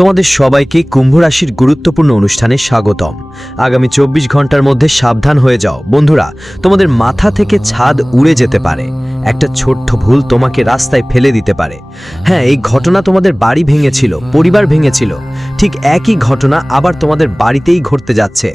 তোমাদের সবাইকে কুম্ভ রাশির গুরুত্বপূর্ণ অনুষ্ঠানে স্বাগতম। আগামী চব্বিশ ঘণ্টার মধ্যে সাবধান হয়ে যাও। বন্ধুরা, তোমাদের মাথা থেকে ছাদ উড়ে যেতে পারে। একটা ছোট্ট ভুল তোমাকে রাস্তায় ফেলে দিতে পারে। হ্যাঁ এই ঘটনা তোমাদের বাড়ি ভেঙেছিল, পরিবার ভেঙেছিল। ঠিক একই ঘটনা আবার তোমাদের বাড়িতেই ঘটতে যাচ্ছে।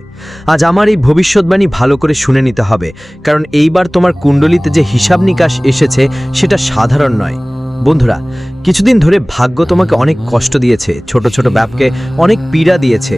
আজ আমার এই ভবিষ্যৎবাণী ভালো করে শুনে নিতে হবে, কারণ এইবার তোমার কুণ্ডলিতে যে হিসাব নিকাশ এসেছে, সেটা সাধারণ নয়। বন্ধুরা কিছুদিন ধরে ভাগ্য তোমাকে অনেক কষ্ট দিয়েছে, ছোট ছোট ব্যাপকে অনেক পীড়া দিয়েছে।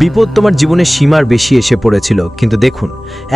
বিপদ তোমার জীবনে সীমার বেশি এসে পড়েছিল, কিন্তু দেখুন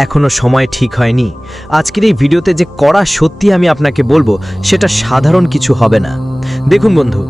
এখনও সময় ঠিক হয়নি। আজকের এই ভিডিওতে যে কড়া সত্যি আমি আপনাকে বলব, সেটা সাধারণ কিছু হবে না। দেখুন বন্ধু,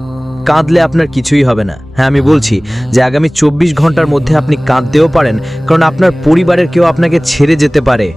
কাঁদলে আপনার কিছুই হবে না। হ্যাঁ আমি বলছি যে আগামী চব্বিশ ঘণ্টার মধ্যে আপনি কাঁদতেও পারেন, কারণ আপনার পরিবারের কেউ আপনাকে ছেড়ে যেতে পারে।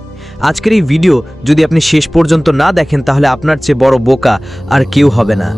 আজকের এই ভিডিও যদি আপনি শেষ পর্যন্ত না দেখেন, তাহলে আপনার চেয়ে বড় বোকা আর কেউ হবে না।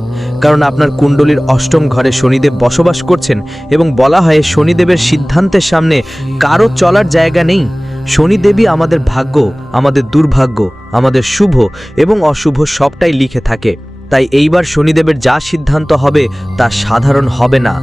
কারণ আপনার কুণ্ডলীর অষ্টম ঘরে শনিদেব বসবাস করছেন এবং বলা হয় শনিদেবের সিদ্ধান্তের সামনে কারও চলার জায়গা নেই। শনিদেবী আমাদের ভাগ্য, আমাদের দুর্ভাগ্য, আমাদের শুভ এবং অশুভ সবটাই লিখে থাকে। তাই এইবার শনিদেবের যা সিদ্ধান্ত হবে তা সাধারণ হবে না।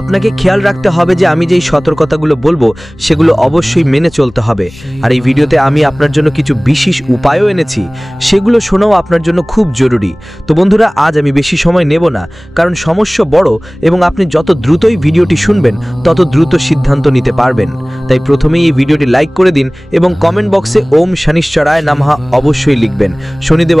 আপনাকে খেয়াল রাখতে হবে যে আমি যেই সতর্কতাগুলো বলব, সেগুলো অবশ্যই মেনে চলতে হবে। আর এই ভিডিওতে আমি আপনার জন্য কিছু বিশেষ উপায়ও এনেছি। সেগুলো শোনাও আপনার জন্য খুব জরুরি। তো বন্ধুরা, আজ আমি বেশি সময় নেব না, কারণ সমস্যা বড় এবং আপনি যত দ্রুতই ভিডিওটি শুনবেন, তত দ্রুত সিদ্ধান্ত নিতে পারবেন। তাই প্রথমেই এই ভিডিওটি লাইক করে দিন এবং কমেন্ট বক্সে ওম শনিশ্চরায় নামহা অবশ্যই লিখবেন। শনিদেব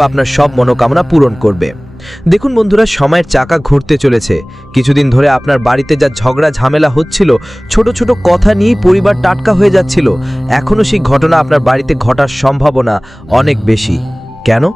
আপনার সব মনোকামনা পূরণ করবে। দেখুন বন্ধুরা, সময়ের চাকা ঘুরতে চলেছে। কিছুদিন ধরে আপনার বাড়িতে যা ঝগড়া ঝামেলা হচ্ছিল, ছোট ছোট কথা নিয়েই পরিবার টাটকা হয়ে যাচ্ছিল। এখনও সেই ঘটনা আপনার বাড়িতে ঘটার সম্ভাবনা অনেক বেশি। কেন?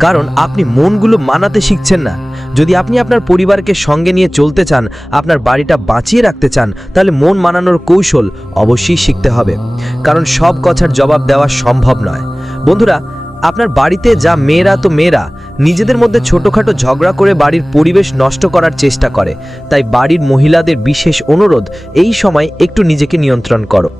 কারণ আপনি মনগুলো মানাতে শিখছেন না। যদি আপনি আপনার পরিবারকে সঙ্গে নিয়ে চলতে চান, আপনার বাড়িটা বাঁচিয়ে রাখতে চান, তাহলে মন মানানোর কৌশল অবশ্যই শিখতে হবে। কারণ সব কথার জবাব দেওয়া সম্ভব নয়। বন্ধুরা আপনার বাড়িতে যা মেয়েরা তো মেয়েরা, নিজেদের মধ্যে ছোটখাটো ঝগড়া করে বাড়ির পরিবেশ নষ্ট করার চেষ্টা করে। তাই বাড়ির মহিলাদের বিশেষ অনুরোধ, এই সময় একটু নিজেকে নিয়ন্ত্রণ করো।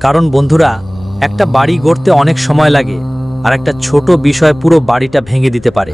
কারণ বন্ধুরা, একটা বাড়ি গড়তে অনেক সময় লাগে, আর একটা ছোট বিষয় পুরো বাড়িটা ভেঙে দিতে পারে।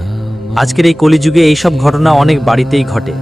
আজকের এই কলিযুগে এইসব ঘটনা অনেক বাড়িতেই ঘটে।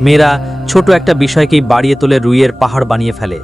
মেয়েরা ছোট একটা বিষয়কেই বাড়িয়ে তোলে রুইয়ের পাহাড় বানিয়ে ফেলে।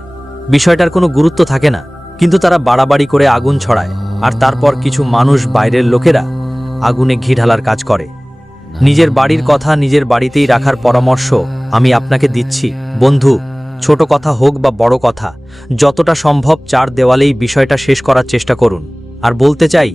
বিষয়টার কোনো গুরুত্ব থাকে না। কিন্তু তারা বাড়াবাড়ি করে আগুন ছড়ায়, আর তারপর কিছু মানুষ বাইরের লোকেরা আগুনে ঘি ঢালার কাজ করে। নিজের বাড়ির কথা নিজের বাড়িতেই রাখার পরামর্শ আমি আপনাকে দিচ্ছি। বন্ধু, ছোট কথা হোক বা বড় কথা, যতটা সম্ভব চার দেওয়ালেই বিষয়টা শেষ করার চেষ্টা করুন। আর বলতে চাই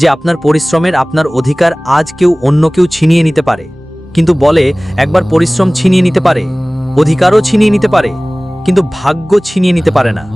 যে আপনার পরিশ্রমের আপনার অধিকার আজ কেউ অন্য কেউ ছিনিয়ে নিতে পারে। কিন্তু বলে, একবার পরিশ্রম ছিনিয়ে নিতে পারে, অধিকারও ছিনিয়ে নিতে পারে, কিন্তু ভাগ্য ছিনিয়ে নিতে পারে না।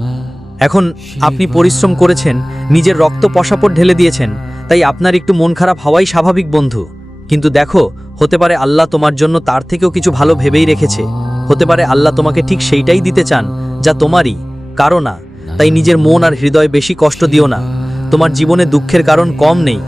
এখন আপনি পরিশ্রম করেছেন নিজের রক্ত পশাপট ঢেলে দিয়েছেন তাই আপনার একটু মন খারাপ হওয়াই স্বাভাবিক বন্ধু। কিন্তু দেখো হতে পারে আল্লাহ তোমার জন্য তার থেকেও কিছু ভালো ভেবেই রেখেছে। হতে পারে আল্লাহ তোমাকে ঠিক সেইটাই দিতে চান যা তোমারই কারও না। তাই নিজের মন আর হৃদয় বেশি কষ্ট দিও না। তোমার জীবনে দুঃখের কারণ কম নেই।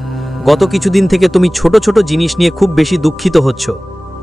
গত কিছুদিন থেকে তুমি ছোট ছোট জিনিস নিয়ে খুব বেশি দুঃখিত হচ্ছ।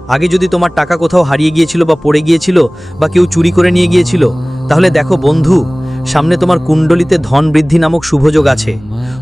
আগে যদি তোমার টাকা কোথাও হারিয়ে গিয়েছিল বা পড়ে গিয়েছিল বা কেউ চুরি করে নিয়ে গিয়েছিল তাহলে দেখো বন্ধু সামনে তোমার কুণ্ডলিতে ধন বৃদ্ধি নামক শুভযোগ আছে।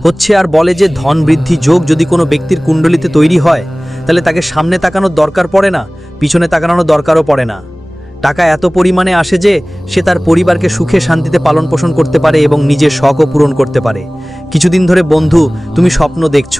হচ্ছে আর বলে যে ধন বৃদ্ধি যোগ যদি কোনো ব্যক্তির কুণ্ডলিতে তৈরি হয়, তাহলে তাকে সামনে তাকানোর দরকার পড়ে না, পিছনে তাকানোর দরকারও পড়ে না। টাকা এত পরিমাণে আসে যে সে তার পরিবারকে সুখে শান্তিতে পালন পোষণ করতে পারে এবং নিজের শখও পূরণ করতে পারে। কিছুদিন ধরে বন্ধু, তুমি স্বপ্ন দেখছ।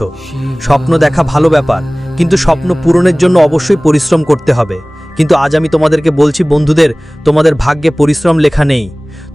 স্বপ্ন দেখা ভালো ব্যাপার, কিন্তু স্বপ্ন পূরণের জন্য অবশ্যই পরিশ্রম করতে হবে। কিন্তু আজ আমি তোমাদেরকে বলছি, বন্ধুদের, তোমাদের ভাগ্যে পরিশ্রম লেখা নেই।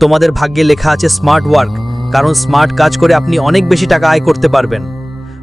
তোমাদের ভাগ্যে লেখা আছে স্মার্ট ওয়ার্ক কারণ স্মার্ট কাজ করে আপনি অনেক বেশি টাকা আয় করতে পারবেন।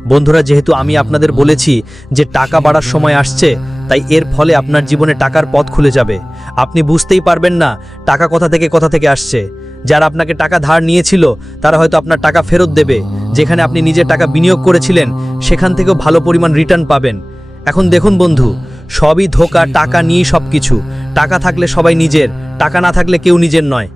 বন্ধুরা, যেহেতু আমি আপনাদের বলেছি যে টাকা বাড়ার সময় আসছে, তাই এর ফলে আপনার জীবনে টাকার পথ খুলে যাবে। আপনি বুঝতেই পারবেন না টাকা কোথা থেকে কোথা থেকে আসছে। যারা আপনাকে টাকা ধার নিয়েছিল, তারা হয়তো আপনার টাকা ফেরত দেবে। যেখানে আপনি নিজের টাকা বিনিয়োগ করেছিলেন, সেখান থেকেও ভালো পরিমাণ রিটার্ন পাবেন। এখন দেখুন বন্ধু, সবই ধোকা, টাকা নিয়েই সব কিছু টাকা থাকলে সবাই নিজের, টাকা না থাকলে কেউ নিজের নয়।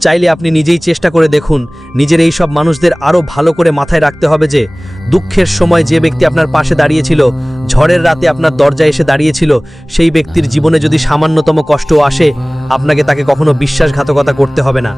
চাইলে আপনি নিজেই চেষ্টা করে দেখুন। নিজের এই সব মানুষদের আরও ভালো করে মাথায় রাখতে হবে যে, দুঃখের সময় যে ব্যক্তি আপনার পাশে দাঁড়িয়েছিল, ঝড়ের রাতে আপনার দরজায় এসে দাঁড়িয়েছিল, সেই ব্যক্তির জীবনে যদি সামান্যতম কষ্ট আসে, আপনাকে তাকে কখনো বিশ্বাসঘাতকতা করতে হবে না।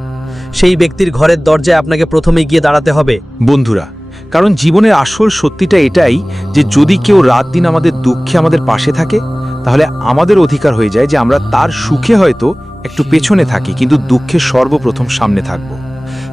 সেই ব্যক্তির ঘরের দরজায় আপনাকে প্রথমেই গিয়ে দাঁড়াতে হবে। বন্ধুরা, কারণ জীবনের আসল সত্যিটা এটাই যে, যদি কেউ রাত দিন আমাদের দুঃখে আমাদের পাশে থাকে, তাহলে আমাদের অধিকার হয়ে যায় যে, আমরা তার সুখে হয়তো একটু পেছনে থাকি, কিন্তু দুঃখের সর্বপ্রথম সামনে থাকব।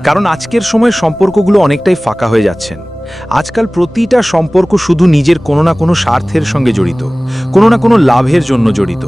কারণ আজকের সময় সম্পর্কগুলো অনেকটাই ফাঁকা হয়ে যাচ্ছেন। আজকাল প্রতিটা সম্পর্ক শুধু নিজের কোনো না কোনো স্বার্থের সঙ্গে জড়িত, কোনো না কোনো লাভের জন্য জড়িত।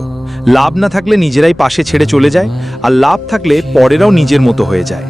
লাভ না থাকলে নিজেরাই পাশে ছেড়ে চলে যায়, আর লাভ থাকলে পরেরাও নিজের মতো হয়ে যায়।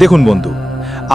দেখুন বন্ধু,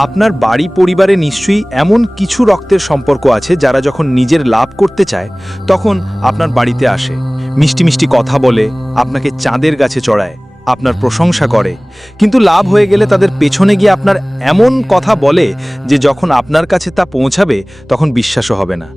আপনার বাড়ি পরিবারে নিশ্চয়ই এমন কিছু রক্তের সম্পর্ক আছে যারা যখন নিজের লাভ করতে চায়, তখন আপনার বাড়িতে আসে। মিষ্টি মিষ্টি কথা বলে, আপনাকে চাঁদের গাছে চড়ায়, আপনার প্রশংসা করে। কিন্তু লাভ হয়ে গেলে তাদের পেছনে গিয়ে আপনার এমন কথা বলে যে যখন আপনার কাছে তা পৌঁছাবে, তখন বিশ্বাসও হবে না।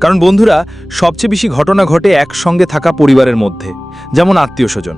কারণ বন্ধুরা, সবচেয়ে বেশি ঘটনা ঘটে একসঙ্গে থাকা পরিবারের মধ্যে, যেমন আত্মীয় স্বজন।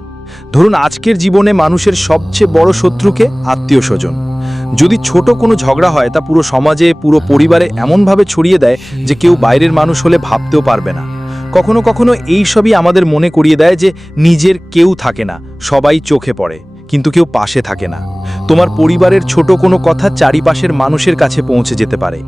ধরুন, আজকের জীবনে মানুষের সবচেয়ে বড় শত্রুকে আত্মীয় স্বজন। যদি ছোট কোনো ঝগড়া হয়, তা পুরো সমাজে, পুরো পরিবারে এমনভাবে ছড়িয়ে দেয় যে কেউ বাইরের মানুষ হলে ভাবতেও পারবে না। কখনো কখনো এই সবই আমাদের মনে করিয়ে দেয় যে নিজের কেউ থাকে না, সবাই চোখে পড়ে, কিন্তু কেউ পাশে থাকে না। তোমার পরিবারের ছোট কোনো কথা চারিপাশের মানুষের কাছে পৌঁছে যেতে পারে।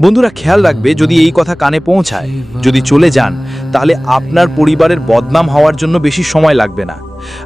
বন্ধুরা, খেয়াল রাখবে, যদি এই কথা কানে পৌঁছায়, যদি চলে যান, তাহলে আপনার পরিবারের বদনাম হওয়ার জন্য বেশি সময় লাগবে না।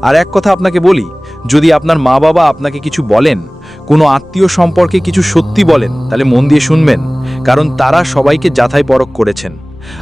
আর এক কথা আপনাকে বলি, যদি আপনার মা বাবা আপনাকে কিছু বলেন, কোনো আত্মীয় সম্পর্কে কিছু সত্যি বলেন, তাহলে মন দিয়ে শুনবেন, কারণ তারা সবাইকে যাথাই পরক করেছেন।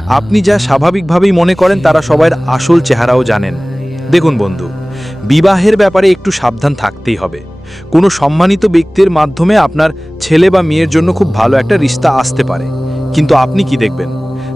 আপনি যা স্বাভাবিকভাবেই মনে করেন তারা সবার আসল চেহারাও জানেন। দেখুন বন্ধু, বিবাহের ব্যাপারে একটু সাবধান থাকতেই হবে। কোনো সম্মানিত ব্যক্তির মাধ্যমে আপনার ছেলে বা মেয়ের জন্য খুব ভালো একটা রিস্তা আসতে পারে। কিন্তু আপনি কি দেখবেন?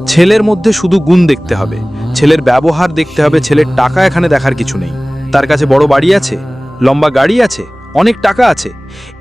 ছেলের মধ্যে শুধু গুণ দেখতে হবে। ছেলের ব্যবহার দেখতে হবে, ছেলের টাকা এখানে দেখার কিছু নেই। তার কাছে বড় বাড়ি আছে? লম্বা গাড়ি আছে? অনেক টাকা আছে।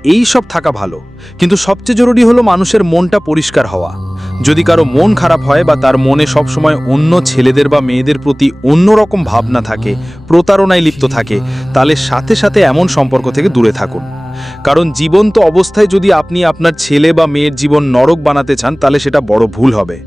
এই সব থাকা ভালো। কিন্তু সবচেয়ে জরুরি হলো মানুষের মনটা পরিষ্কার হওয়া। যদি কারও মন খারাপ হয় বা তার মনে সবসময় অন্য ছেলেদের বা মেয়েদের প্রতি অন্য রকম ভাবনা থাকে, প্রতারণায় লিপ্ত থাকে, তাহলে সাথে সাথে এমন সম্পর্ক থেকে দূরে থাকুন। কারণ জীবন্ত অবস্থায় যদি আপনি আপনার ছেলে বা মেয়ের জীবন নরক বানাতে চান, তাহলে সেটা বড় ভুল হবে।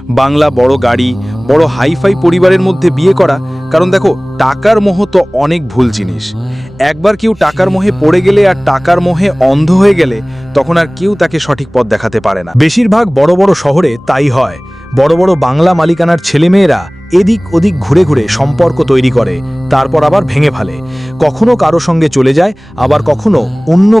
বাংলা বড় গাড়ি, বড় হাইফাই পরিবারের মধ্যে বিয়ে করা কারণ দেখো, টাকার মোহ তো অনেক ভুল জিনিস। একবার কেউ টাকার মোহে পড়ে গেলে আর টাকার মোহে অন্ধ হয়ে গেলে তখন আর কেউ তাকে সঠিক পথ দেখাতে পারে না। বেশিরভাগ বড় বড় শহরে তাই হয়। বড় বড় বাংলা মালিকানার ছেলেমেয়েরা এদিক ওদিক ঘুরে ঘুরে সম্পর্ক তৈরি করে, তারপর আবার ভেঙে ফেলে। কখনো কারও সঙ্গে চলে যায়, আবার কখনো অন্য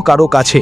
কারও কাছে।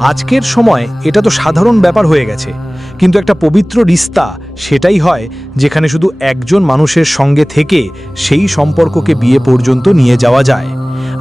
আজকের সময় এটা তো সাধারণ ব্যাপার হয়ে গেছে। কিন্তু একটা পবিত্র রিস্তা সেটাই হয় যেখানে শুধু একজন মানুষের সঙ্গে থেকে সেই সম্পর্ককে বিয়ে পর্যন্ত নিয়ে যাওয়া যায়।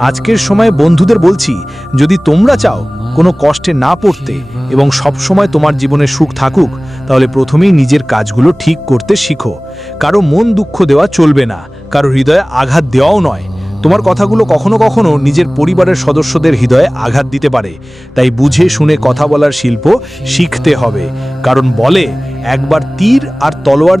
আজকের সময় বন্ধুদের বলছি, যদি তোমরা চাও কোনো কষ্টে না পড়তে এবং সব সময় তোমার জীবনে সুখ থাকুক, তাহলে প্রথমেই নিজের কাজগুলো ঠিক করতে শিখো। কারও মন দুঃখ দেওয়া চলবে না, কারও হৃদয়ে আঘাত দেওয়াও নয়। তোমার কথাগুলো কখনো কখনো নিজের পরিবারের সদস্যদের হৃদয়ে আঘাত দিতে পারে। তাই বুঝে শুনে কথা বলার শিল্প শিখতে হবে। কারণ বলে, একবার তীর আর তলোয়ার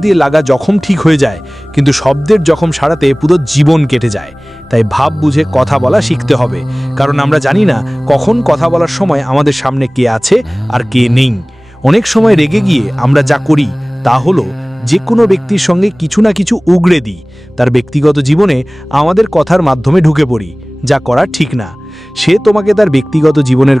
দিয়ে লাগা জখম ঠিক হয়ে যায়, কিন্তু শব্দের জখম সারাতে পুরো জীবন কেটে যায়। তাই ভাব বুঝে কথা বলা শিখতে হবে। কারণ আমরা জানি না কখন কথা বলার সময় আমাদের সামনে কে আছে আর কে নেই। অনেক সময় রেগে গিয়ে আমরা যা করি তা হলো যে কোনো ব্যক্তির সঙ্গে কিছু না কিছু উগড়ে দিই। তার ব্যক্তিগত জীবনে আমাদের কথার মাধ্যমে ঢুকে পড়ি, যা করা ঠিক না। সে তোমাকে তার ব্যক্তিগত জীবনের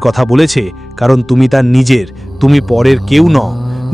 কথা বলেছে, কারণ তুমি তার নিজের, তুমি পরের কেউ ন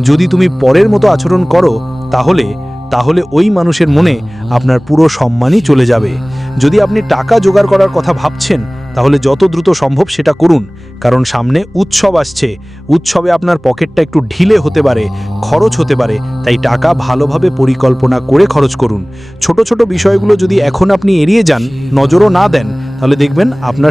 যদি তুমি পরের মতো আচরণ করো, তাহলে তাহলে ওই মানুষের মনে আপনার পুরো সম্মানই চলে যাবে। যদি আপনি টাকা জোগাড় করার কথা ভাবছেন তাহলে যত দ্রুত সম্ভব সেটা করুন, কারণ সামনে উৎসব আসছে। উৎসবে আপনার পকেটটা একটু ঢিলে হতে পারে, খরচ হতে পারে, তাই টাকা ভালোভাবে পরিকল্পনা করে খরচ করুন। ছোট ছোট বিষয়গুলো যদি এখন আপনি এড়িয়ে যান, নজরও না দেন, তাহলে দেখবেন আপনার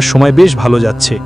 সময় বেশ ভালো যাচ্ছে।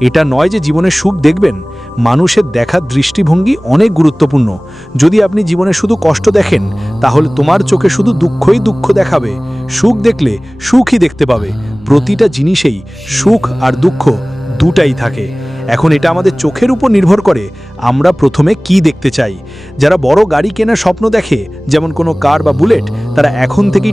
এটা নয় যে জীবনে সুখ দেখবেন মানুষের দেখার দৃষ্টিভঙ্গি অনেক গুরুত্বপূর্ণ। যদি আপনি জীবনে শুধু কষ্ট দেখেন, তাহলে তোমার চোখে শুধু দুঃখই দুঃখ দেখাবে। সুখ দেখলে সুখই দেখতে পাবে। প্রতিটা জিনিসেই সুখ আর দুঃখ দুটাই থাকে। এখন এটা আমাদের চোখের উপর নির্ভর করে আমরা প্রথমে কি দেখতে চাই। যারা বড় গাড়ি কেনার স্বপ্ন দেখে, যেমন কোনো কার বা বুলেট, তারা এখন থেকেই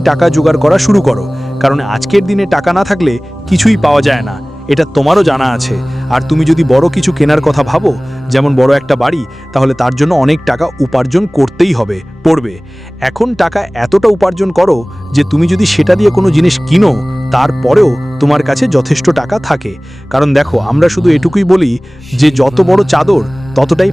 টাকা জোগাড় করা শুরু করো। কারণ আজকের দিনে টাকা না থাকলে কিছুই পাওয়া যায় না। এটা তোমারও জানা আছে। আর তুমি যদি বড় কিছু কেনার কথা ভাবো, যেমন বড় একটা বাড়ি, তাহলে তার জন্য অনেক টাকা উপার্জন করতেই হবে, পড়বে। এখন টাকা এতটা উপার্জন করো যে তুমি যদি সেটা দিয়ে কোনো জিনিস কিনো, তারপরেও তোমার কাছে যথেষ্ট টাকা থাকে। কারণ দেখো, আমরা শুধু এটুকুই বলি যে যত বড় চাদর ততটাই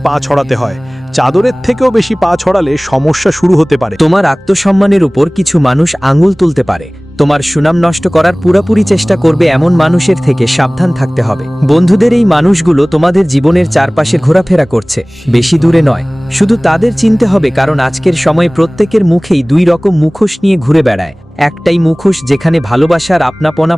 পা ছড়াতে হয়। চাদরের থেকেও বেশি পা ছড়ালে সমস্যা শুরু হতে পারে। তোমার আত্মসম্মানের উপর কিছু মানুষ আঙুল তুলতে পারে। তোমার সুনাম নষ্ট করার পুরাপুরি চেষ্টা করবে এমন মানুষের থেকে সাবধান থাকতে হবে। বন্ধুদের এই মানুষগুলো তোমাদের জীবনের চারপাশে ঘোরাফেরা করছে। বেশি দূরে নয়। শুধু তাদের চিনতে হবে কারণ আজকের সময় প্রত্যেকের মুখেই দুই রকম মুখোশ নিয়ে ঘুরে বেড়ায়। একটাই মুখোশ যেখানে ভালোবাসার আপনাপনা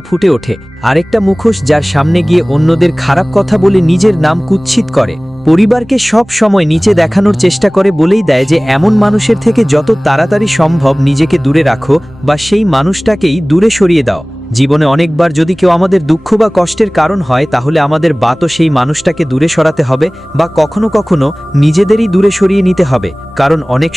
ফুটে ওঠে। আরেকটা মুখোশ যার সামনে গিয়ে অন্যদের খারাপ কথা বলে নিজের নাম কুৎসিত করে। পরিবারকে সব সময় নিচে দেখানোর চেষ্টা করে বলেই দেয় যে, এমন মানুষের থেকে যত তাড়াতাড়ি সম্ভব নিজেকে দূরে রাখো বা সেই মানুষটাকেই দূরে সরিয়ে দাও। জীবনে অনেকবার যদি কেউ আমাদের দুঃখ বা কষ্টের কারণ হয়, তাহলে আমাদের বাতো সেই মানুষটাকে দূরে সরাতে হবে বা কখনো কখনো নিজেদেরই দূরে সরিয়ে নিতে হবে। কারণ অনেক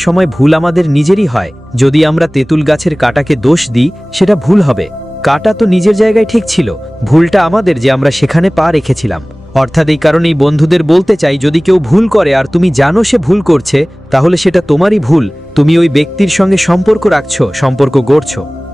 সময় ভুল আমাদের নিজেরই হয়। যদি আমরা তেঁতুল গাছের কাটাকে দোষ দিই, সেটা ভুল হবে। কাটা তো নিজের জায়গায় ঠিক ছিল। ভুলটা আমাদের যে আমরা সেখানে পা রেখেছিলাম। অর্থাৎ এই কারণেই বন্ধুদের বলতে চাই, যদি কেউ ভুল করে আর তুমি জানো সে ভুল করছে, তাহলে সেটা তোমারই ভুল। তুমি ওই ব্যক্তির সঙ্গে সম্পর্ক রাখছ, সম্পর্ক গড়ছ।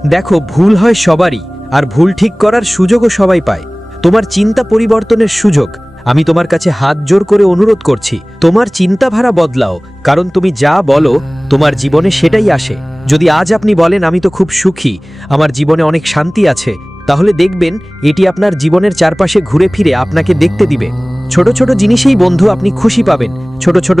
দেখো, ভুল হয় সবারই, আর ভুল ঠিক করার সুযোগও সবাই পায়। তোমার চিন্তা পরিবর্তনের সুযোগ। আমি তোমার কাছে হাত জোর করে অনুরোধ করছি, তোমার চিন্তাধারা বদলাও, কারণ তুমি যা বলো, তোমার জীবনে সেটাই আসে। যদি আজ আপনি বলেন, আমি তো খুব সুখী, আমার জীবনে অনেক শান্তি আছে তাহলে দেখবেন, এটি আপনার জীবনের চারপাশে ঘুরে ফিরে আপনাকে দেখতে দিবে। ছোট ছোট জিনিসেই বন্ধু আপনি খুশি পাবেন। ছোট ছোট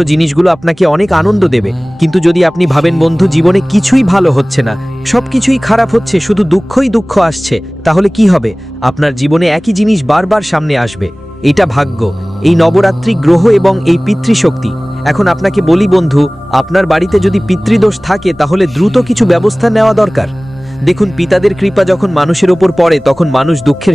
জিনিসগুলো আপনাকে অনেক আনন্দ দেবে। কিন্তু যদি আপনি ভাবেন বন্ধু জীবনে কিছুই ভালো হচ্ছে না সব কিছুই খারাপ হচ্ছে, শুধু দুঃখই দুঃখ আসছে, তাহলে কি হবে? আপনার জীবনে একই জিনিস বারবার সামনে আসবে। এটা ভাগ্য। এই নবরাত্রি গ্রহ এবং এই পিতৃশক্তি। এখন আপনাকে বলি বন্ধু, আপনার বাড়িতে যদি পিতৃদোষ থাকে, তাহলে দ্রুত কিছু ব্যবস্থা নেওয়া দরকার। দেখুন, পিতাদের কৃপা যখন মানুষের ওপর পড়ে, তখন মানুষ দুঃখের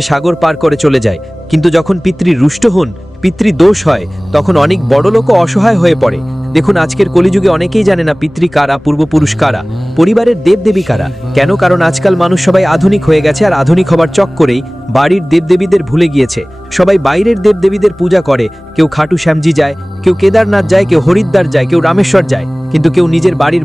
সাগর পার করে চলে যায়। কিন্তু যখন পিতৃ রুষ্ট হন, পিতৃ দোষ হয়, তখন অনেক বড় লোকও অসহায় হয়ে পড়ে। দেখুন, আজকের কলিযুগে অনেকেই জানে না পিতৃ কারা, পূর্বপুরুষ কারা, পরিবারের দেবদেবী কারা। কেন? কারণ আজকাল মানুষ সবাই আধুনিক হয়ে গেছে, আর আধুনিক হবার চক্করেই বাড়ির দেবদেবীদের ভুলে গিয়েছে। সবাই বাইরের দেবদেবীদের পূজা করে, কেউ খাটু শ্যামজি যায়, কেউ কেদারনাথ যায়, কেউ হরিদ্বার যায়, কেউ রামেশ্বর যায়। কিন্তু কেউ নিজের বাড়ির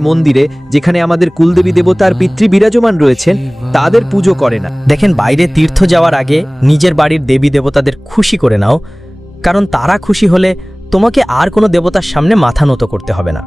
মন্দিরে, যেখানে আমাদের কুলদেবী দেবতার পিতৃ বিরাজমান রয়েছেন, তাদের পুজো করে না। দেখেন, বাইরে তীর্থ যাওয়ার আগে নিজের বাড়ির দেবী দেবতাদের খুশি করে নাও, কারণ তারা খুশি হলে তোমাকে আর কোনো দেবতার সামনে মাথা নত করতে হবে না।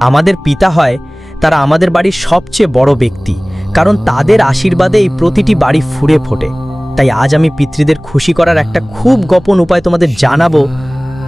আমাদের পিতা হয়, তারা আমাদের বাড়ির সবচেয়ে বড় ব্যক্তি, কারণ তাদের আশীর্বাদে এই প্রতিটি বাড়ি ফুরে ফোটে। তাই আজ আমি পিতৃদের খুশি করার একটা খুব গোপন উপায় তোমাদের জানাব।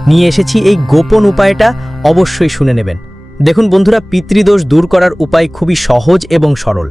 নিয়ে এসেছি এই গোপন উপায়টা অবশ্যই শুনে নেবেন। দেখুন বন্ধুরা, পিতৃদোষ দূর করার উপায় খুবই সহজ এবং সরল।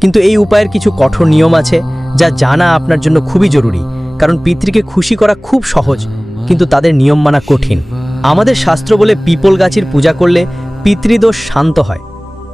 কিন্তু এই উপায়ের কিছু কঠোর নিয়ম আছে যা জানা আপনার জন্য খুবই জরুরি। কারণ পিতৃকে খুশি করা খুব সহজ, কিন্তু তাদের নিয়ম মানা কঠিন। আমাদের শাস্ত্র বলে পিপল গাছের পূজা করলে পিতৃদোষ শান্ত হয়।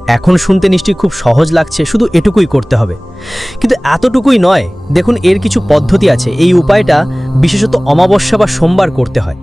এখন শুনতে নিশ্চয়ই খুব সহজ লাগছে, শুধু এটুকুই করতে হবে। কিন্তু এতটুকুই নয়, দেখুন এর কিছু পদ্ধতি আছে। এই উপায়টা বিশেষত অমাবস্যা বা সোমবার করতে হয়।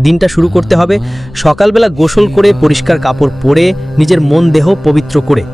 দিনটা শুরু করতে হবে। সকালবেলা গোসল করে পরিষ্কার কাপড় পরে নিজের মন দেহ পবিত্র করে।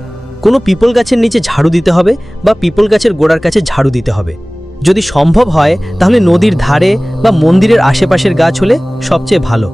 কোনো পিপল গাছের নিচে ঝাড়ু দিতে হবে বা পিপল গাছের গোড়ার কাছে ঝাড়ু দিতে হবে। যদি সম্ভব হয়, তাহলে নদীর ধারে বা মন্দিরের আশেপাশের গাছ হলে সবচেয়ে ভালো।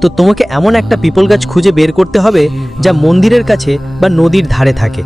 তো তোমাকে এমন একটা পিপল গাছ খুঁজে বের করতে হবে, যা মন্দিরের কাছে বা নদীর ধারে থাকে।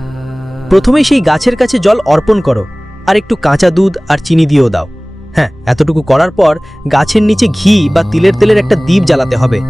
প্রথমেই সেই গাছের কাছে জল অর্পণ করো, আর একটু কাঁচা দুধ আর চিনি দিয়েও দাও। হ্যাঁ এতটুকু করার পর গাছের নিচে ঘি বা তিলের তেলের একটা দ্বীপ জ্বালাতে হবে।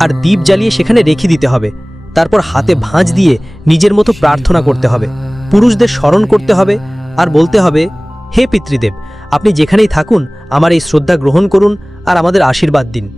আর দ্বীপ জ্বালিয়ে সেখানে রেখে দিতে হবে। তারপর হাতে ভাঁজ দিয়ে নিজের মতো প্রার্থনা করতে হবে। পুরুষদের স্মরণ করতে হবে আর বলতে হবে, হে পিতৃদেব, আপনি যেখানেই থাকুন, আমার এই শ্রদ্ধা গ্রহণ করুন আর আমাদের আশীর্বাদ দিন।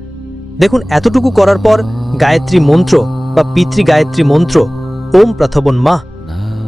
দেখুন, এতটুকু করার পর গায়ত্রী মন্ত্র বা পিতৃ গায়ত্রী মন্ত্র, ওম প্রথবন মা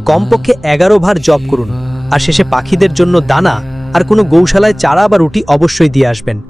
কমপক্ষে এগারো ভার জপ করুন। আর শেষে পাখিদের জন্য দানা আর কোনো গৌশালায় চারা বা রুটি অবশ্যই দিয়ে আসবেন।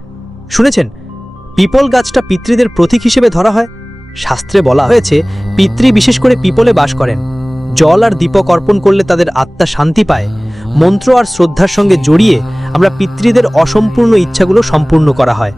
শুনেছেন? পিপল গাছটা পিতৃদের প্রতীক হিসেবে ধরা হয়। শাস্ত্রে বলা হয়েছে, পিতৃ বিশেষ করে পিপলে বাস করেন। জল আর দীপক অর্পণ করলে তাদের আত্মা শান্তি পায়। মন্ত্র আর শ্রদ্ধার সঙ্গে জড়িয়ে আমরা পিতৃদের অসম্পূর্ণ ইচ্ছাগুলো সম্পূর্ণ করা হয়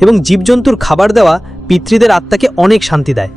এবং জীবজন্তুর খাবার দেওয়া পিতৃদের আত্মাকে অনেক শান্তি দেয়।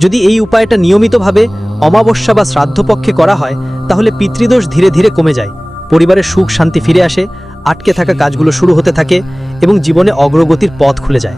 যদি এই উপায়টা নিয়মিতভাবে অমাবস্যা বা শ্রাদ্ধপক্ষে করা হয়, তাহলে পিতৃদোষ ধীরে ধীরে কমে যায়। পরিবারের সুখ শান্তি ফিরে আসে আটকে থাকা কাজগুলো শুরু হতে থাকে এবং জীবনে অগ্রগতির পথ খুলে যায়।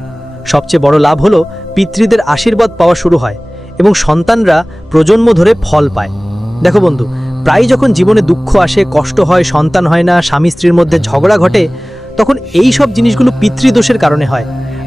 সবচেয়ে বড় লাভ হলো পিতৃদের আশীর্বাদ পাওয়া শুরু হয় এবং সন্তানরা প্রজন্ম ধরে ফল পায়। দেখো বন্ধু, প্রায় যখন জীবনে দুঃখ আসে, কষ্ট হয়, সন্তান হয় না, স্বামী স্ত্রীর মধ্যে ঝগড়া ঘটে, তখন এই সব জিনিসগুলো পিতৃদোষের কারণে হয়।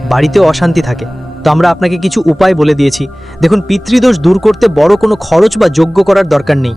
বাড়িতেও অশান্তি থাকে। তো আমরা আপনাকে কিছু উপায় বলে দিয়েছি। দেখুন, পিতৃদোষ দূর করতে বড় কোনো খরচ বা যোগ্য করার দরকার নেই।